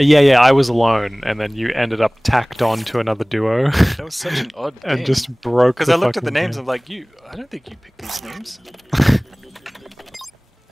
Yeah, yeah, I was alone, and then you ended up tacked on to another duo That was such an odd and game. just broke. because I looked at the names, game. I'm like, you. I don't think you picked these names.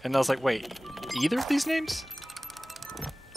and I was like, wait, either of these names?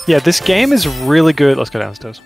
Yeah, this game is really good. Let's go downstairs.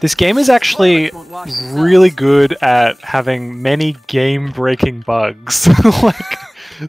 This game is actually Won't wash themselves. really good at having many game-breaking bugs. like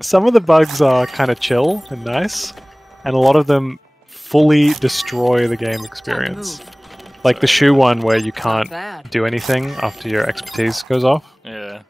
some of the bugs are kind of chill and nice, and a lot of them fully destroy the game experience. Like the shoe one where you can't do anything after your expertise goes off. Yeah.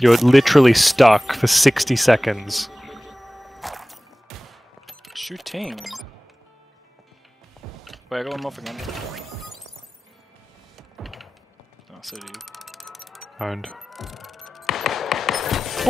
You're literally stuck for 60 seconds. Shooting. Wait, I got one more for gun. Oh, so do you. Owned.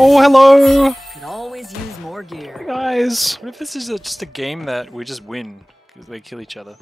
Oh, hello! Could always use more gear. Guys! What if this is a, just a game that we just win because they kill each other?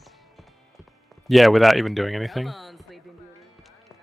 Yeah, without even doing anything. on,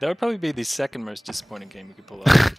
That would probably be the second most disappointing game we could pull off.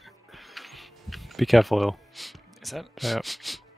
Be careful, Hill. is that? Yeah.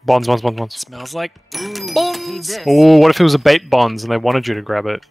Bonds, bonds, bonds, bonds. Smells like Ooh, Bonds! Oh, what if it was a bait bonds and they wanted you to grab it?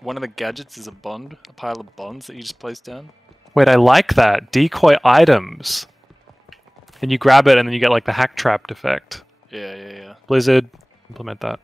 one of the gadgets is a bond, a pile of bonds that you just place down. Wait, I like that. Decoy items. And you grab it and then you get like the hack trapped effect. Yeah, yeah, yeah. Blizzard, implement that.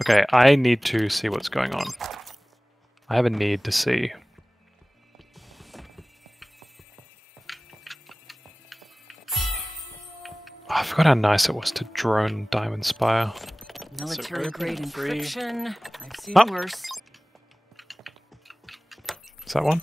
Okay, I need to see what's going on. I have a need to see. Oh, I forgot how nice it was to drone Diamond Spire. Military grade encryption. I've seen Ah. worse. Is that one?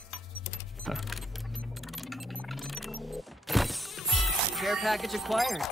Care package acquired.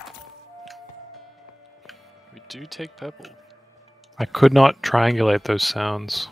We do take purple. I could not triangulate those sounds.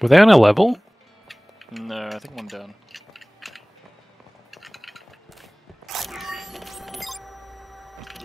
Were they on a level? No, I think one down.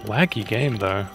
Laggy game though.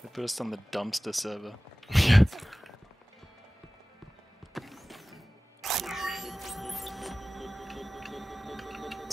They put us on the dumpster server. yeah.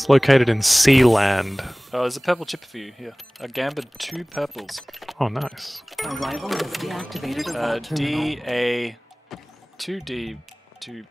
It's located in Sealand. Oh, there's a purple chip for you here. I gambled two purples. Oh, nice. Arrival has deactivated a Uh. D A, two D, two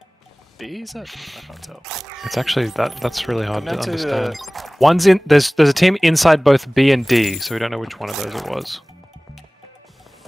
B. Is that? I can't tell. It's actually that that's really hard to to understand. the- One's in there's there's a team inside both B and D, so we don't know which one of those it was.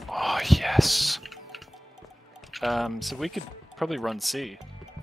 Oh yes. Um, so we could probably run C,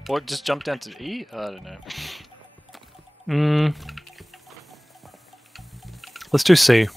or just jump down to E. I don't know. Mm. Let's do C.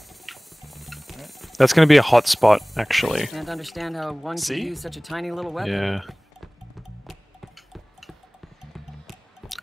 That's going to be a hot spot, actually. Can't understand how one See? could use such a tiny little weapon. Yeah.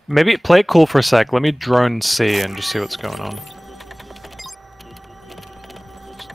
Maybe play it cool for a sec. Let me drone C and just see what's going on.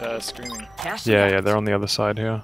Uh, screaming. Cash Yeah, yeah, they're on the other side here.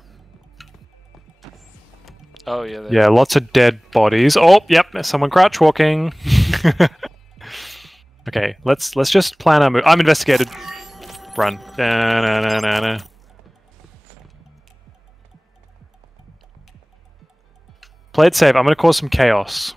Oh yeah. they- Yeah, lots of dead bodies. Oh, yep, someone crouch walking. okay, let's let's just plan our move. I'm investigated. Run. Da-na-na-na-na. Play it safe. I'm going to cause some chaos.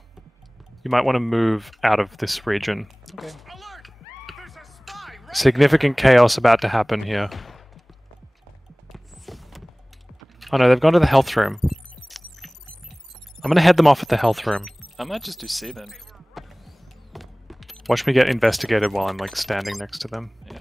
You might want to move out of this region. Okay. Significant chaos about to happen here. Oh no, they've gone to the health room. I'm gonna head them off at the health room. I might just do C then. Watch me get investigated while I'm like standing next to them. Yeah.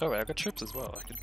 Oh wait, I got trips as well. I could.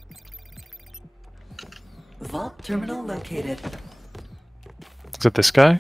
Vault terminal located. Is it this guy?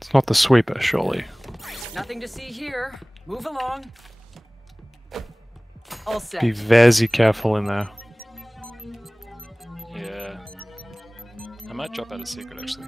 It's not the sweeper, surely. Nothing to see here. Move along. All set. Be very careful in there. Yeah. I might drop out a secret actually.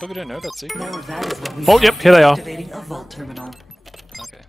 People don't know about secret. Now that is what we Oh, yep, here they are. Activating a vault terminal. Okay.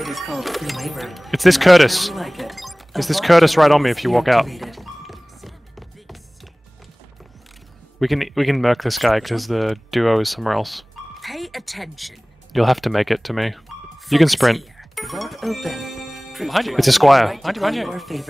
It is called free labor. It's this Curtis. sure like it. There's this Curtis right on me if you walk out. We can we can murk this guy because the duo is somewhere else. Pay attention. You'll have to make it to me. You can sprint. here. Vault open. Proof Behind you. It's a squire. right Behind you, behind you.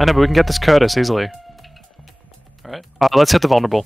I know, but we can get this Curtis easily. Alright. Uh, let's hit the vulnerable.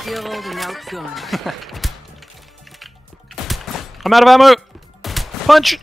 Skilled and outgunned. I'm out of ammo! Punch!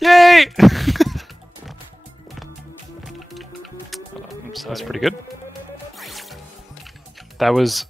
Yay! Hold on, I'm just That's pretty good. That was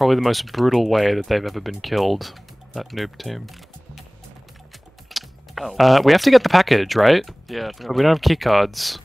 probably the most brutal way that they've ever been killed, that noob team. Oh, Uh, we have to get the package, right? yeah. But we don't have keycards.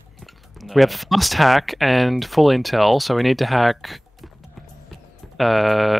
about- We have fast hack and full intel, so we need to hack. Uh,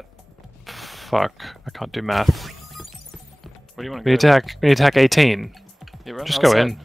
fuck, I can't do math. What do you want to We go? need to hack. We need to hack 18. Yeah, Just go other in.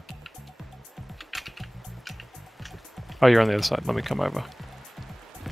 Oh, you're on the other side. Let me come over.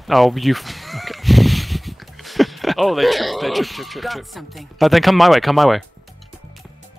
Oh, you. Okay. Oh, they trip, they trip, trip, trip, Got trip. something. Uh, then come my way. Come my way.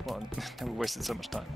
Well, we wasted so much time.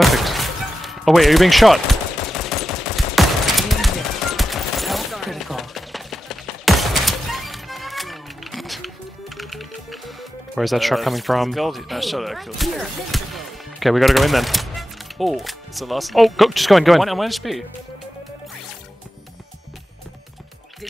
Perfect. Oh wait, are you being shot? Where's that shot Uh, coming from? No, shot. Okay, we gotta go in then. Oh, it's the last Oh, go, just go in, go in. One, one HP.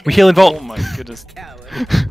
We heal in vault. Oh my goodness.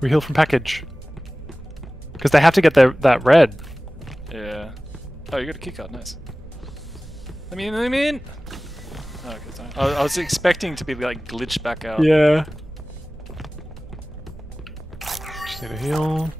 We heal from package. Because they have to get their that red. Yeah. Oh, you got a keycard, nice. Let me in, let me in! Oh, okay, sorry. I, I was expecting to be like glitched back out. Yeah. Just need a heal.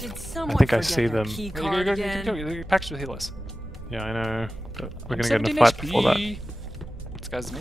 Did someone think I see them. Key Go, go, go, go, go, go, go, package with healers. Yeah, I know. But we're I'm gonna get in a fight HP. before that. This guy's me.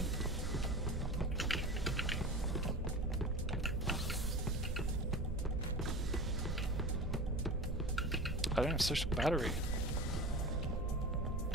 I don't have social battery.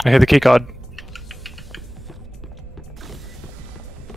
I hear the keycard.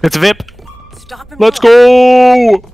It's a VIP. Stop and Let's look. go.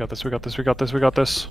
Got this. We got this. We got this. We got this.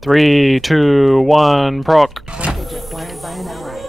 Three, two, one, proc. Package acquired by an ally.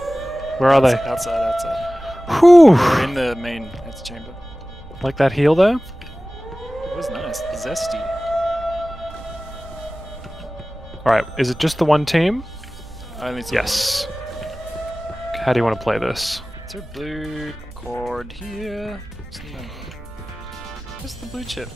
Where are they? Outside, outside. Whew. We're in the main chamber. Like that heal there? It was nice. Zesty. Alright, is it just the one team? I only saw Yes. How do you want to play this? There a blue cord here? What's the, what's the blue chip?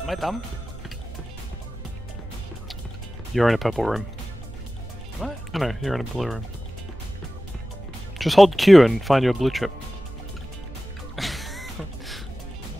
Am I dumb? You're in a purple room. Am I? I know, you're in a blue room. Just hold Q and find your blue chip.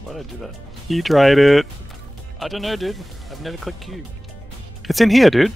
Why did I do that? You tried it. I don't know, dude. I've never clicked Q. It's in here, dude.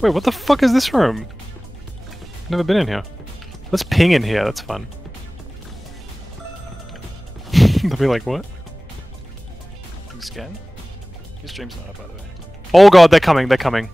Wait, what the fuck is this room? Never been in here. Let's ping in here, that's fun. They'll be like, what? You scan? Your stream's not up, by the way. Oh god, they're coming, they're coming.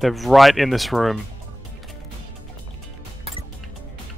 They're right in this room.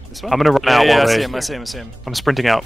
This one? I'm gonna run yeah, out yeah, while I they- see him, I see him, I see him. I'm sprinting out.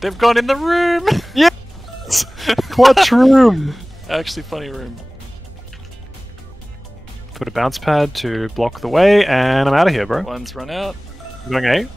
They've gone in the room! Yes! Clutch room! Actually, funny room. Put a bounce pad to block the way, and I'm out of here, bro. One's run out. I'm going A.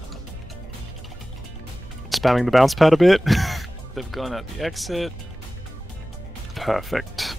Spamming the bounce pad a bit. They've gone out the exit. Perfect.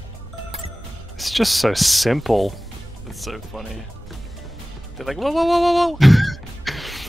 It's just so simple. That's so funny. They're like, whoa, whoa, whoa, whoa, whoa!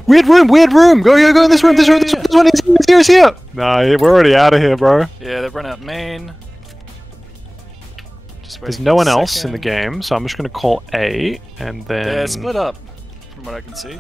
Weird room, weird room. Go, go, go in this room. This room, this, Yeah, this one is here, is here, is here. Nah, we're already out of here, bro. yeah, they've run out main. There's no one else in the game, so I'm just gonna call A, and then. They're split up, from what I can see.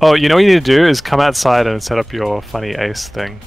Oh, you know what you need to do is come outside and set up your funny ace thing.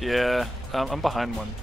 Yeah, um, I'm behind one.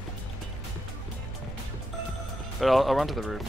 But I'll, I'll run to the roof.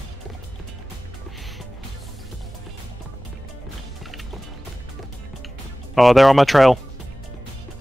Oh, they're on my trail.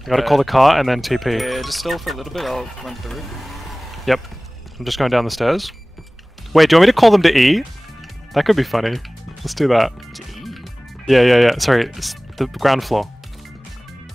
I gotta Uh, call the car and then TP. Yeah, just stall for a little bit. I'll run to the roof. Yep. I'm just going down the stairs. Wait, do you want me to call them to E? That could be funny. Let's do that. To E? Yeah, yeah, yeah. Sorry, it's the ground floor.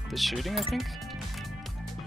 The shooting, I think.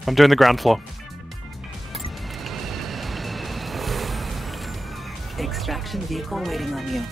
I'm doing the ground floor. Extraction vehicle waiting on you.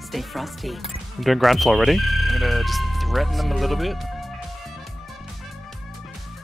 Stay frosty. I'm doing ground floor. Ready? I'm gonna just threaten them a little bit.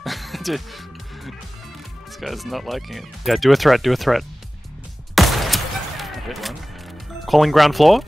Dude, this guy's not liking it. Yeah, do a threat. Do a threat. I hit one. Calling ground floor.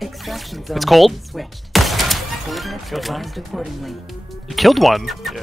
Extraction zone It's cold. Switched. Coordinates Killed one. accordingly. You killed one. Yeah.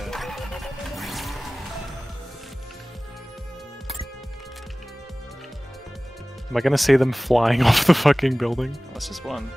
Am I gonna see them flying off the fucking building? That's just one.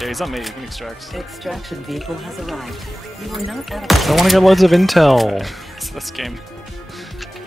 Yeah, he's on me. You can extract. Extraction vehicle has arrived. You are not out I of want to get loads of intel. So that's game.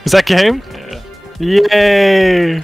Is that game? Yeah. Yay!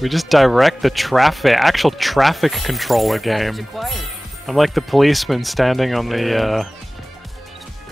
We just direct the traffic, actual traffic controller game. I'm like the policeman standing on the uh,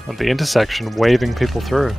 on the intersection, waving people through.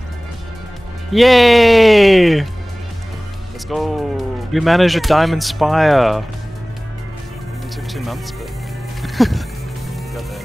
Yay! Let's go. We manage a diamond spire. Two months, but got there.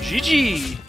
GG.